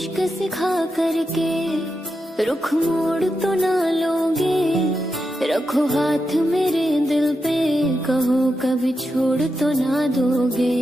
इश्क सिखा करके, रुख मोड़ तो ना लोगे। रखो हाथ मेरे दिल पे, कहो कभी छोड़ तो ना दोगे।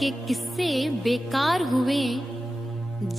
के किस्से बेकार हुए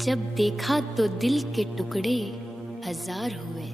जब देखा तो दिल के टुकड़े हज़ार हुए।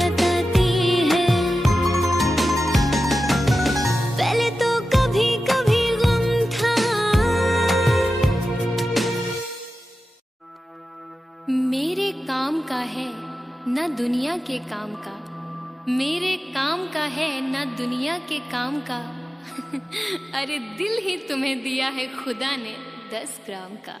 तुम्हें दिया है खुदा ने दस ग्राम का।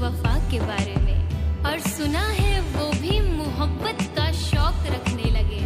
वफा के बारे में। और सुना है वो भी मोहब्बत का शौक रखने लगे।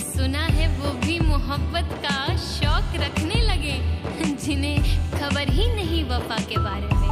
सुना है वो भी मोहब्बत का शौक रखने लगे। जिन्हें खबर ही नहीं वफा के बारे में।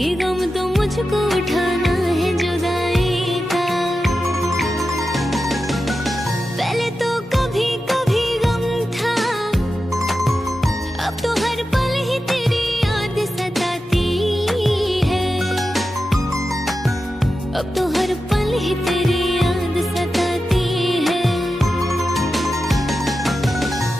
कि गम तो मुझको उठाना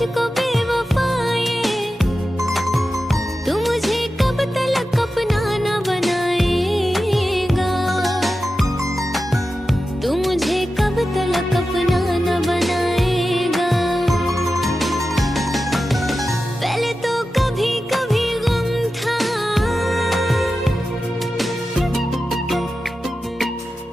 मुझको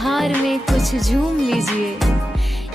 बहार में कुछ झूम लीजिए।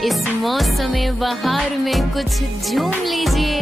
इस मौसम बहार में कुछ झूम लीजिए।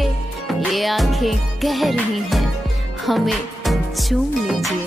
ये आँखें कह रही हैं, हमें झूम लीजिए।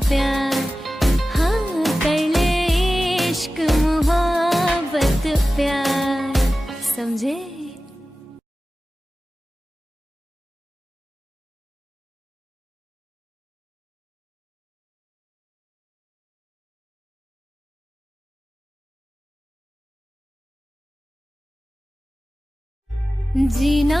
जीना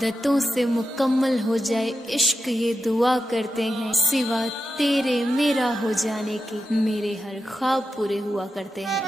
आदतों से मुकम्मल हो जाए, इश्क ये दुआ करते हैं, सिवा तेरे मेरा हो जाने के, मेरे हर ख्वाब पूरे हुआ करते हैं।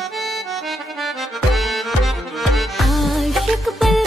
आशिक पल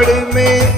पहाड़ में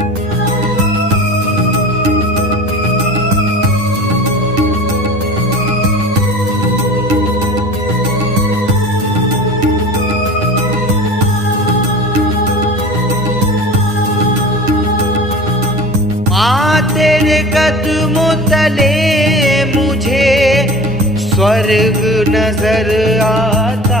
नज़र आता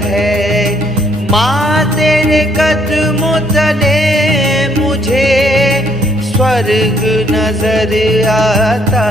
है। माँ तेरे कदमों तले मुझे, स्वर्ग नज़र आता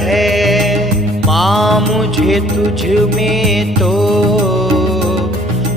है। माँ मुझे तुझ में तो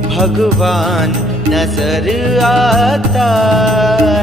भगवान नज़र आता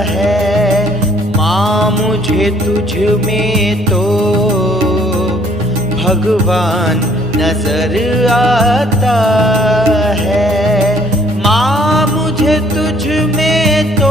है। माँ मुझे तुझ में तो भगवान नज़र आता है। माँ मुझे तुझ में तो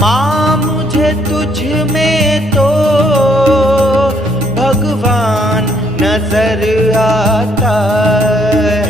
माँ मुझे तुझ में तो भगवान नज़र आता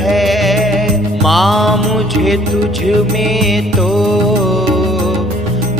है। माँ मुझे तुझ में तो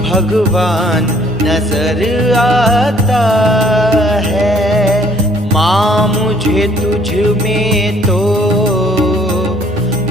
भगवान नज़र आता है। माँ मुझे तुझ में तो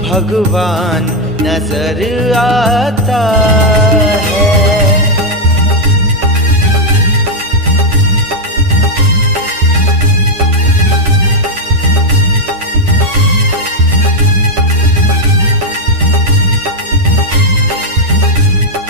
भगवान नज़र आता है।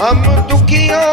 हम दुखियों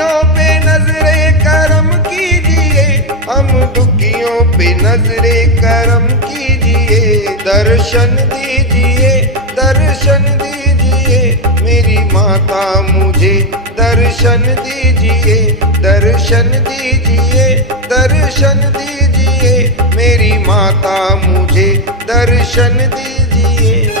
नजरे करम कीजिए, दर्शन दीजिए दर्शन दीजिए। मेरी माता मुझे दर्शन दीजिए दर्शन दीजिए दर्शन दीजिए। मेरी माता मुझे दर्शन दीजिए।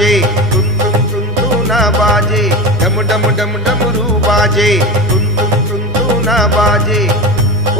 बाजे। तुम तुम तुम तू ना बाजे। डम डम डम डमरू बाजे। तुम तुम तुम तू ना बाजे।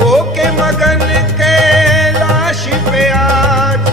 ओके मगन के लाश पे आज।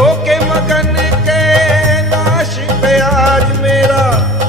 ओके मगन के लाश पे आज मेरा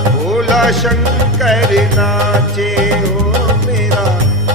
भोला शंकर नाचे हो मेरा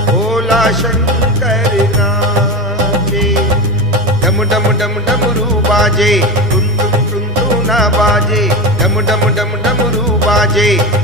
भोला शंकर नाचे। डम डम डम डमरू बाजे। तुम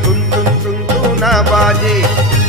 तुम तुम तू ना बाजे डम डम डम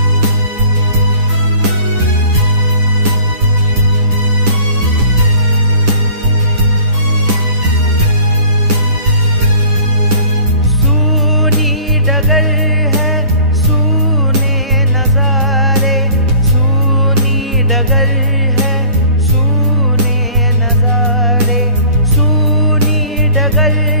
Gây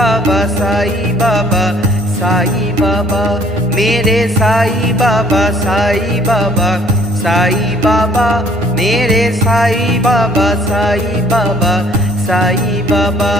बाबा, साई बाबा साई बाबा, मेरे साई बाबा साई बाबा साई बाबा, मेरे साई बाबा साई बाबा साई बाबा।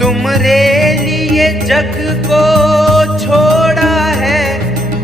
तुमरे लिए जग को छोड़ा है,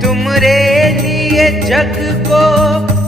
तुमरे लिए जग को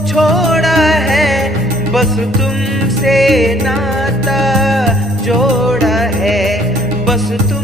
छोड़ा है, बस तुमसे नाता जोड़ा है, बस तुम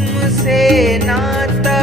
नाता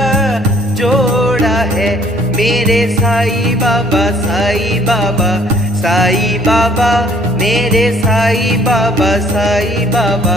जोड़ा है मेरे साई बाबा साई बाबा साई बाबा, मेरे साई बाबा साई बाबा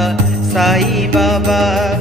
साई बाबा।